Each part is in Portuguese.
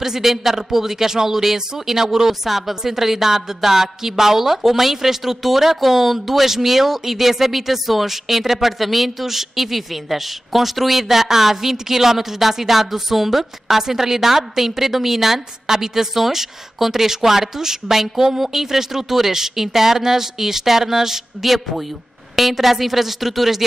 Presidente da República, João Lourenço, inaugurou sábado a centralidade da Quibaula, uma infraestrutura com 2.010 habitações entre apartamentos e vivendas. Construída a 20 quilómetros da cidade do Sumbe, a centralidade tem predominante habitações com três quartos, bem como infraestruturas internas e externas de apoio. Entre as infraestruturas de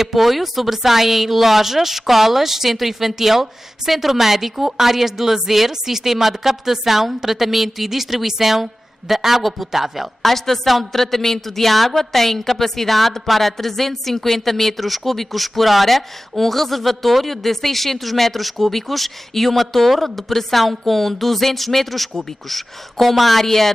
apoio sobressaem lojas, escolas, centro infantil, centro médico, áreas de lazer, sistema de captação, tratamento e distribuição de água potável. A estação de tratamento de água tem capacidade para 350 metros cúbicos por hora, um reservatório de 600 metros cúbicos e uma torre de pressão com 200 metros cúbicos. Com uma área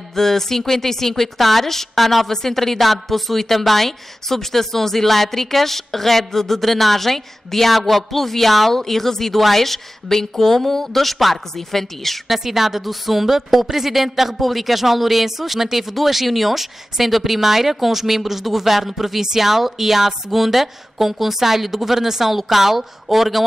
de 55 hectares, a nova centralidade possui também subestações elétricas, rede de drenagem de água pluvial e residuais, bem como dos parques infantis. Na cidade do Sumbe, o Presidente da República, João Lourenço, Manteve duas reuniões, sendo a primeira com os membros do Governo Provincial e a segunda com o Conselho de Governação Local, órgão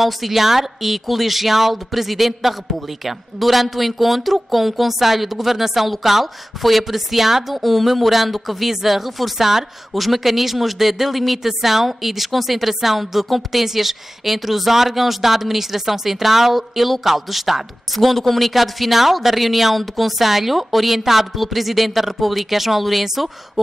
auxiliar e colegial do Presidente da República. Durante o encontro com o Conselho de Governação Local, foi apreciado um memorando que visa reforçar os mecanismos de delimitação e desconcentração de competências entre os órgãos da administração central e local do Estado. Segundo o comunicado final da reunião do Conselho, orientado pelo Presidente Presidente da República, João Lourenço, o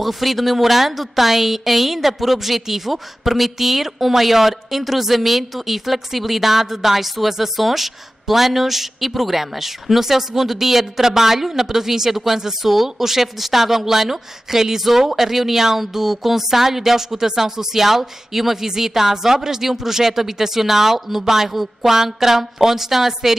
referido memorando tem ainda por objetivo permitir um maior entrosamento e flexibilidade das suas ações planos e programas. No seu segundo dia de trabalho na província do Kwanza Sul, o chefe de Estado angolano realizou a reunião do Conselho de Auscultação Social e uma visita às obras de um projeto habitacional no bairro Quancra, onde estão a ser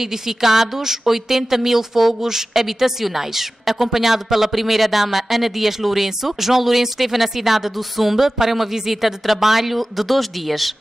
edificados 80 mil fogos habitacionais. Acompanhado pela primeira-dama Ana Dias Lourenço, João Lourenço esteve na cidade do Sumbe para uma visita de trabalho de dois dias.